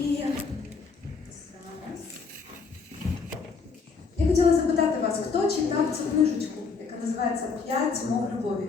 І зараз. Я хотіла запитати вас, хто читав цю книжечку, яка називається П'ять мов любові.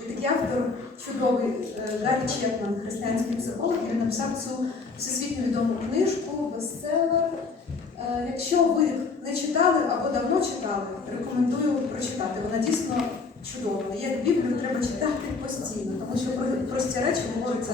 І такий автор чудовий е, Гаррі Чепман, християнський психолог, він написав цю всесвітньо відому книжку, бестселер. Е, Якщо ви не читали або давно читали, рекомендую прочитати. Вона дійсно чудова. Як Біблію треба читати постійно, тому що про прості речі говоряться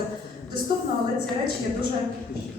доступно, але ці речі є дуже,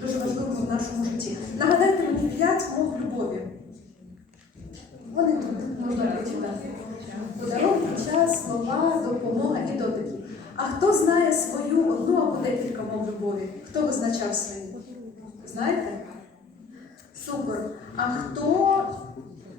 дуже важливими в нашому житті. Нагадайте мені п'ять мов любові. Вони тут можна прочитати. Подарунки, час, слова, допомога і дотики. А хто знає свою одну або декілька мов любові? Хто визначав свої? Знаєте? Супер. А хто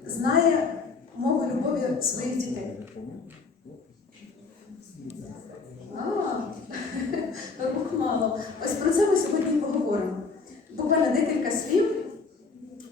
знає мови любові своїх дітей? Ось про це ми сьогодні поговоримо. Буквально декілька слів.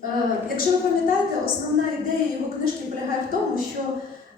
Е, Якщо ви пам'ятаєте, основна ідея його книжки полягає в тому, що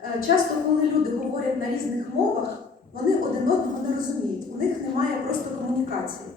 е, часто, коли люди говорять на різних мовах, вони один одного не розуміють, у них немає просто комунікації.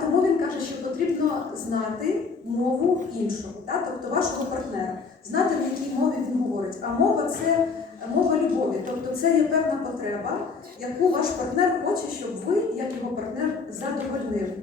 Тому він каже, що потрібно знати мову іншого, тобто вашого партнера, знати, на якій мові він говорить. А мова це мова любові, тобто це є певна потреба, яку ваш партнер хоче, щоб ви, як його партнер, задовольнили.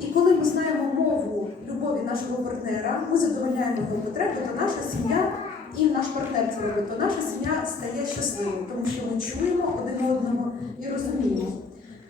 І коли ми знаємо мову любові нашого партнера, ми задовольняємо його потреби, то наша сім'я і наш партнер це робить, то наша сім'я стає щасливою, тому що ми чуємо один одного і розуміємо.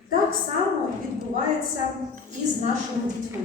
Так само відбувається і з нашими дітьми.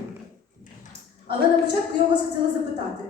Але на початку я вас хотіла запитати.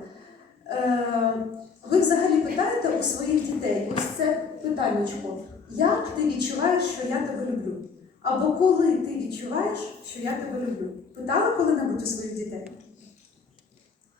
У своїх дітей ось це питаннячко, як ти відчуваєш, що я тебе люблю? Або коли ти відчуваєш, що я тебе люблю? Питали коли-небудь у своїх дітей?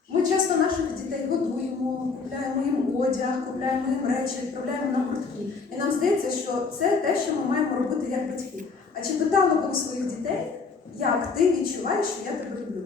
Ми часто наших дітей годуємо, купляємо їм одяг, купляємо їм речі, відправляємо на гуртки. І нам здається, що це те, що ми маємо робити як батьки. А чи питали ви своїх дітей, як ти відчуваєш, що я тебе люблю?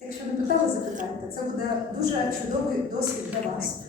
Якщо не питали, запитайте. Це буде дуже чудовий досвід для вас.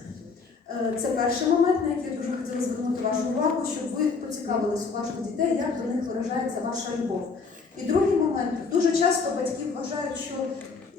Е, Це перший момент, на який я дуже хотіла звернути вашу увагу, щоб ви поцікавились у ваших дітей, як до них виражається ваша любов. І другий момент дуже часто батьки вважають, що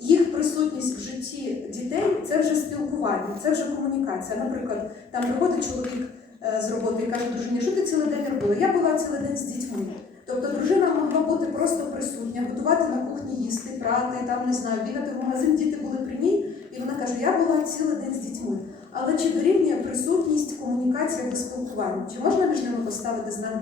їх присутність в житті дітей це вже спілкування, це вже комунікація. Наприклад, там приходить чоловік е, з роботи і каже, дружині, що ти цілий день робила? Я була цілий день з дітьми. Тобто дружина могла бути просто присутня, готувати на кухні їсти, прати, там не знаю, бігати в магазин, діти були при ній, і вона каже, я була цілий день з дітьми. Але чи дорівнює присутність, комунікація або спілкування? Чи можна між ними поставити знак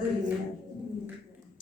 дорівнює?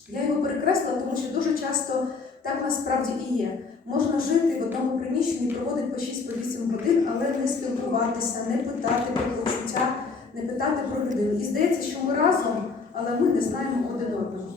Я його перекреслила, тому що дуже часто так насправді і є. Можна жити в одному приміщенні, проводити по 6-8 годин, але не спілкуватися, не питати про почуття, не питати про людину. І здається, що ми разом, але ми не знаємо один одного.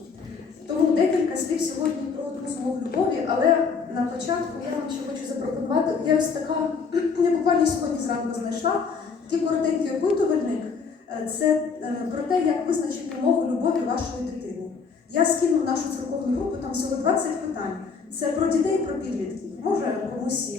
Тому декілька слів сьогодні про одну з любові, але на початку я вам ще хочу запропонувати. Я ось така, я буквально сьогодні зранку знайшла такий коротенький опитувальник. Е, Це е, про те, як визначити мову любові вашої дитини. Я скину в нашу церковну групу, там всього 20 питань. Це про дітей про підлітків. Може комусь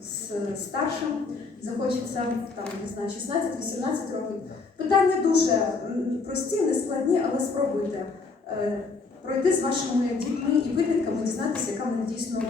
з старшим захочеться там, не знаю, 16-18 років. Питання дуже прості, не складні, але спробуйте е, пройти з вашими дітьми і підлітками, дізнатися, яка в них дійсно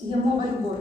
є мова любові.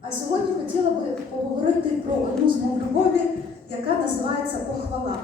А сьогодні хотіла би поговорити про одну з мов любові, яка називається похвала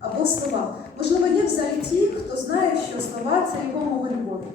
або слова. Можливо, є в залі ті, хто знає, що слова це його мова любові.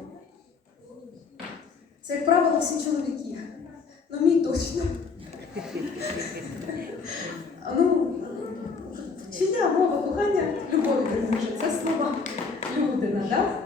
Це, як правило, всі чоловіки. Ну, мій точно. Ну, чия мова кохання любові верніше? Це слова людина, так?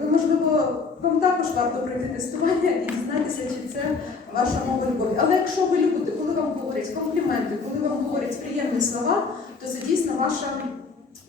Ви, можливо, вам також варто пройти тестування і дізнатися, чи це ваша мова любові. Але якщо ви любите, коли вам говорять компліменти, коли вам говорять приємні слова, то це дійсно ваша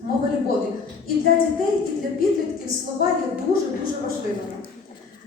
мова любові. І для дітей, і для підлітків слова є дуже-дуже важливими.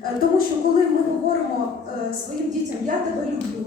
Е, Тому що коли ми говоримо е, своїм дітям Я тебе люблю,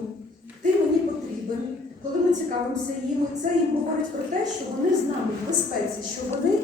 ти мені потрібен, коли ми цікавимося їм, це їм говорить про те, що вони з нами в безпеці, що вони, е,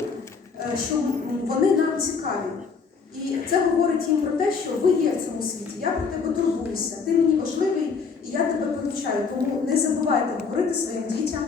що вони нам цікаві. І це говорить їм про те, що ви є в цьому світі, я про тебе турбуюся, ти мені важливий і я тебе повчаю. Тому не забувайте говорити своїм дітям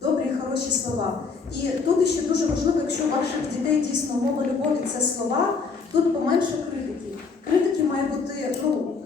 добрі, хороші слова. І тут ще дуже важливо, якщо ваших дітей дійсно мова любові це слова, тут поменше критики. Критики має бути, ну,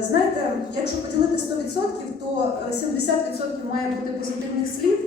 знаєте, якщо поділити 100%, то е, 70% має бути позитивних слів,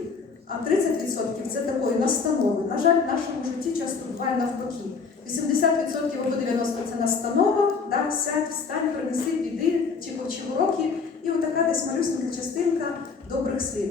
а 30% це такої настанови. На жаль, в нашому житті часто буває навпаки. 80% або 90% це настанова, да, сядь, встань, принеси, піди, чи повчи уроки, і отака десь малюсенька частинка добрих слів.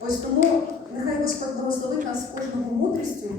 Ось тому нехай Господь благословить нас кожного мудрістю.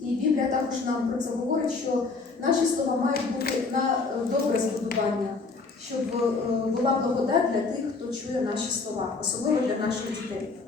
І Біблія також нам про це говорить, що наші слова мають бути на е, добре збудування, щоб е, була благодать для тих, хто чує наші слова, особливо для наших дітей.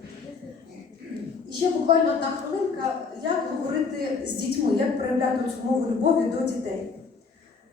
Ще буквально одна хвилинка, як говорити з дітьми, як проявляти цю мову любові до дітей.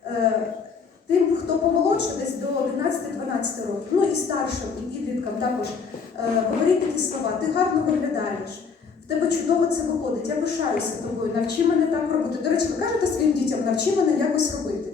Е, Тим, хто помолодше, десь до 11-12 років, ну і старшим, і підліткам також, е, говоріть такі слова, ти гарно виглядаєш, в тебе чудово це виходить, я пишаюся тобою, навчи мене так робити. До речі, ви кажете своїм дітям, навчи мене якось робити.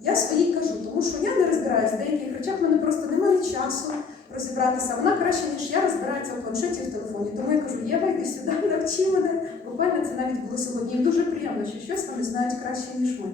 Я своїй кажу, тому що я не розбираюся в деяких речах, в мене просто немає часу розібратися. Вона краще, ніж я розбирається в планшеті в телефоні. Тому я кажу, Єва, йди сюди, навчи мене. Буквально це навіть було сьогодні. Їм дуже приємно, що щось вони знають краще, ніж ми.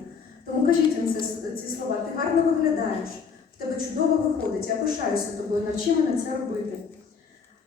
Тому кажіть їм ці слова, ти гарно виглядаєш, в тебе чудово виходить, я пишаюся тобою, навчи мене це робити.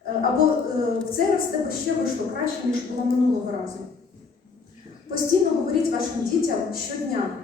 Е, Або е, в цей раз в тебе ще вийшло краще, ніж було минулого разу. Постійно говоріть вашим дітям щодня.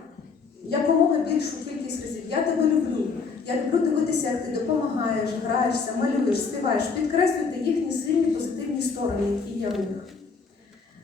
Якомога більшу кількість разів. Я тебе люблю. Я люблю дивитися, як ти допомагаєш, граєшся, малюєш, співаєш. Підкреслюйте їхні сильні позитивні сторони, які є в них.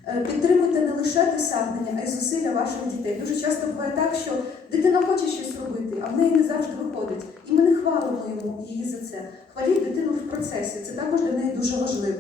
Е, Підтримуйте не лише досягнення, а й зусилля ваших дітей. Дуже часто буває так, що дитина хоче щось робити, а в неї не завжди виходить. І ми не хвалимо йому її за це. Хваліть дитину в процесі. Це також для неї дуже важливо.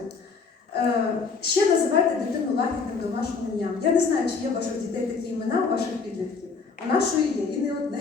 Е, Ще називайте дитину лагідним домашнім ім'ям. Я не знаю, чи є у ваших дітей такі імена, у ваших підлітків. А нашої є, і не одне.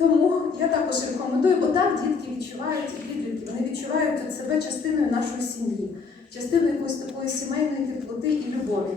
Тому я також рекомендую, бо так дітки відчувають і підлітки, вони відчувають себе частиною нашої сім'ї, частиною якоїсь такої сімейної теплоти і любові.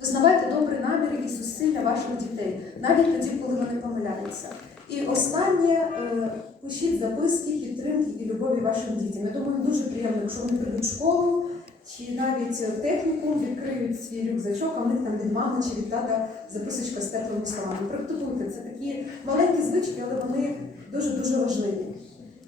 Визнавайте добрі наміри і зусилля ваших дітей, навіть тоді, коли вони помиляються. І останнє е, пишіть записки, підтримки і любові вашим дітям. Я думаю, дуже приємно, якщо вони прийдуть в школу чи навіть в технікум, відкриють свій рюкзачок, а в них там від мами чи від тата записочка з теплими словами. Практикуйте. Це такі маленькі звички, але вони дуже-дуже важливі.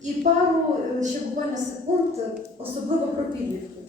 І пару е, ще буквально секунд, е, особливо про підлітків.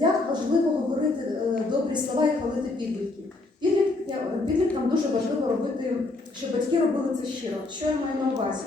Як важливо говорити е, добрі слова і хвалити підлітків. Підліткам, підліткам дуже важливо робити, щоб батьки робили це щиро. Що я маю на увазі?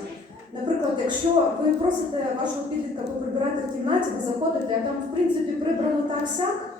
Наприклад, якщо ви просите вашого підлітка поприбирати в кімнаті, ви заходите, а там, в принципі, прибрано так сяк,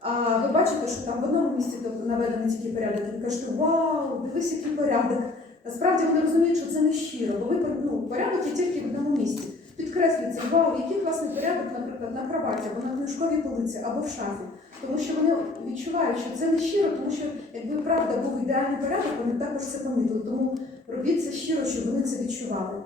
а ви бачите, що там в одному місці тобто, наведений тільки порядок, і ви кажете, вау, дивись, який порядок. Насправді вони розуміють, що це не щиро, бо ви ну, порядок є тільки в одному місці. Підкреслюється, вау, який класний порядок, наприклад, на кроваті, або на книжковій полиці, або в шафі. Тому що вони відчувають, що це не щиро, тому що якби правда був ідеальний порядок, вони також це помітили. Тому робіть це щиро, щоб вони це відчували.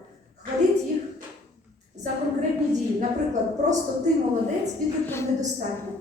Хваліть їх за конкретні дії. Наприклад, просто ти молодець, підліткам недостатньо.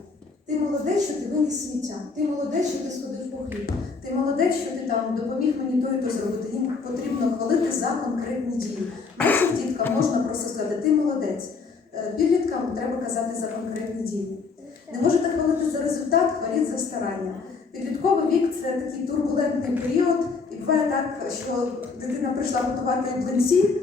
Ти молодець, що ти виніс сміття. Ти молодець, що ти сходив по хліб. Ти молодець, що ти там допоміг мені то і то зробити. Їм потрібно хвалити за конкретні дії. Нашим діткам можна просто сказати, ти молодець. Е, Підліткам треба казати за конкретні дії. Не можете хвалити за результат, хваліть за старання. Підлітковий вік це такий турбулентний період, і буває так, що дитина прийшла готувати блинці,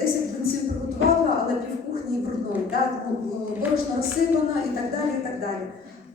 10 блинців приготувала, але пів кухні брудної, тому, е, борошно розсипана і так далі. і так далі.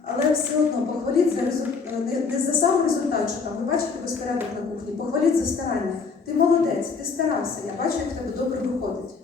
Але все одно похваліть за результат, не, не за сам результат, що там ви бачите безпорядок на кухні, похваліть за старання. Ти молодець, ти старався, я бачу, як в тебе добре виходить.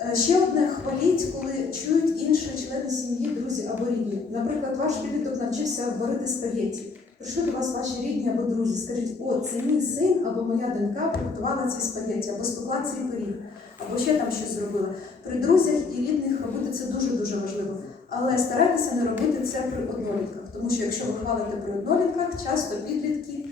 Е, Ще одне хваліть, коли чують інші члени сім'ї, друзі або рідні. Наприклад, ваш підліток навчився варити спагетті. Прийшли до вас ваші рідні або друзі. Скажіть, о, це мій син або моя донька приготувала ці спагетті, або спекла цей пиріг, або ще там щось зробила. При друзях і рідних робити це дуже-дуже важливо. Але старайтеся не робити це при однолітках, тому що якщо ви хвалите при однолітках, часто підлітки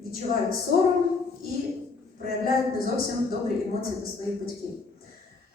відчувають сором і проявляють не зовсім добрі емоції до своїх батьків.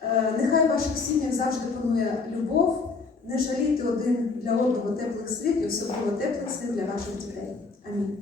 Е, Нехай в ваших сім'ях завжди панує любов. Не жалійте один для одного теплих слів і особливо теплих слів для ваших дітей. Амінь.